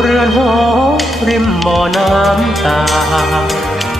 เรือนหอริมบ่อน้ำตา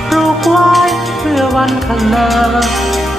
ปลูกไว้เพื่อวันข้างหน้า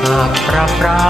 หากประปรา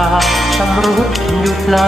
ชำรุดหยุดไหล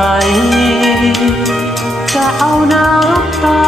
จะเอาน้ำตา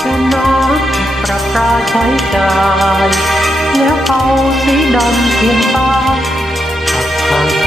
เป็นน้ำประปราใช้จ่ายแล้วเอาสีดำเทียนตาตัดทางโค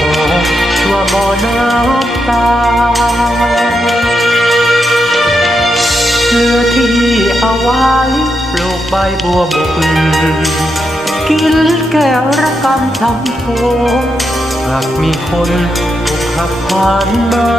ชั่วบ่อน้ำตา ไว้ปลูกใบบัวบกกินแก้วระกำทำโพหากมีคนถูกขับผ่านมา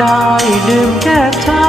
ได้ดื่มแก้ช้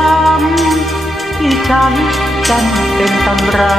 ำที่ฉันจำเป็นตำรา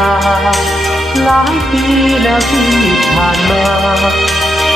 หลายปีแล้วที่ผ่านมา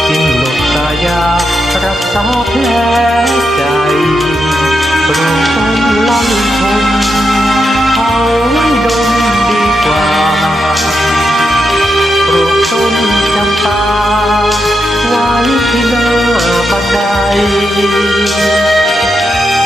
จึงหลบตายารักษาแผล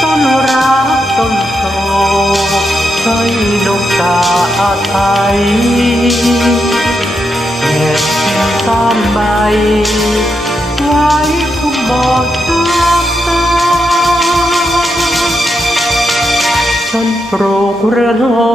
ต้นรักต้นโตให้นกกาอายเก็บต้นใบไว้คุ้มบอดน้ำตาฉันปลูกเรือนหอ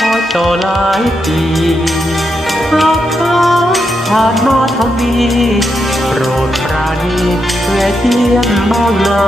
คอยต่อหลายปีหากฟ้าผ่านมาทางนี้โปรดปราณี เยี่ยนบ้างนะ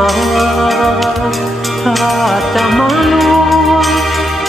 ถ้าจะมาลวง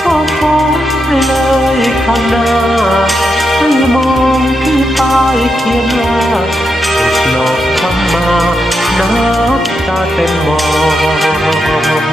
ก็ขอให้เลยข้างหน้าให้มองที่ป้ายเขียนว่าหลอกทำมานับตาเต็มมอง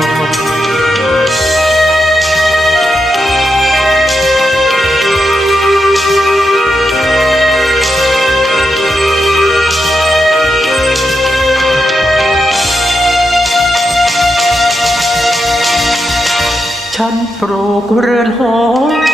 ฉันปลูกเรือนหอ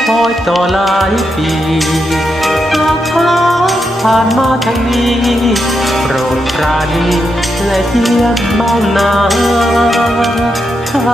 คอยต่อหลายปีหากฟ้าผ่านมาทางนี้โปรดปราณีและเยี่ยมบ้างนาถ้า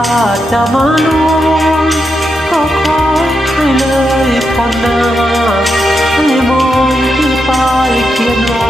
จะมาลวงก็ขอให้เลยข้างหน้าให้มองที่ป้ายเขียนว่า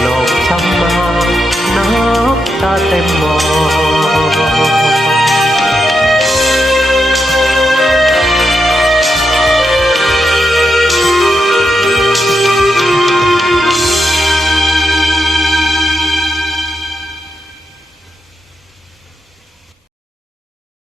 โลกช้ำมาน้ำตาเต็มมอง